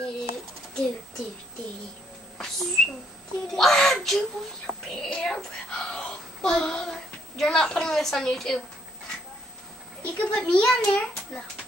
do do do. Wow, What? You're not putting this on YouTube. You could put me on there. No.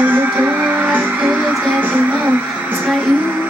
Open the door, I could take you home It's not you,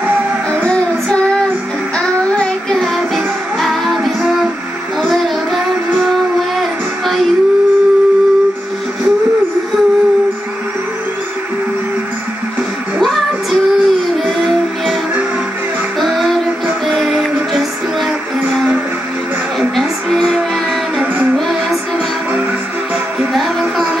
mess me around at the worst of all You never call me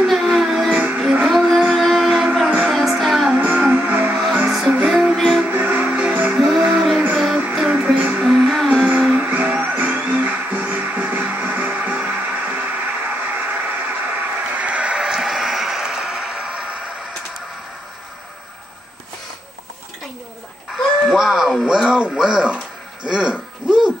Wow, well, well. Damn. Woo.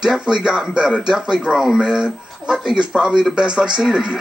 Definitely gotten better. Definitely grown, man. I think it's probably the best I've seen of you.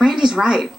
Randy's right.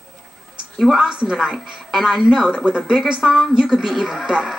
You were awesome tonight, and I know that with a bigger song, you could be even better.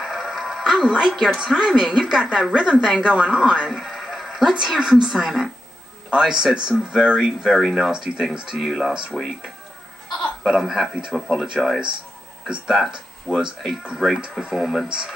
I like your timing. You've got that rhythm thing going on. Let's hear from Simon. I said some very, very nasty things to you last week, but I'm happy to apologise because that was a great performance,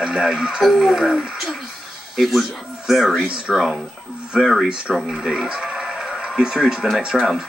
and now you turn me around. It was very strong, very strong indeed. You're through to the next round.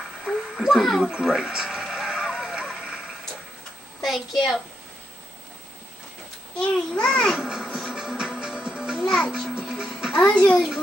I thought you were great. Thank you. Very much. Much. I want to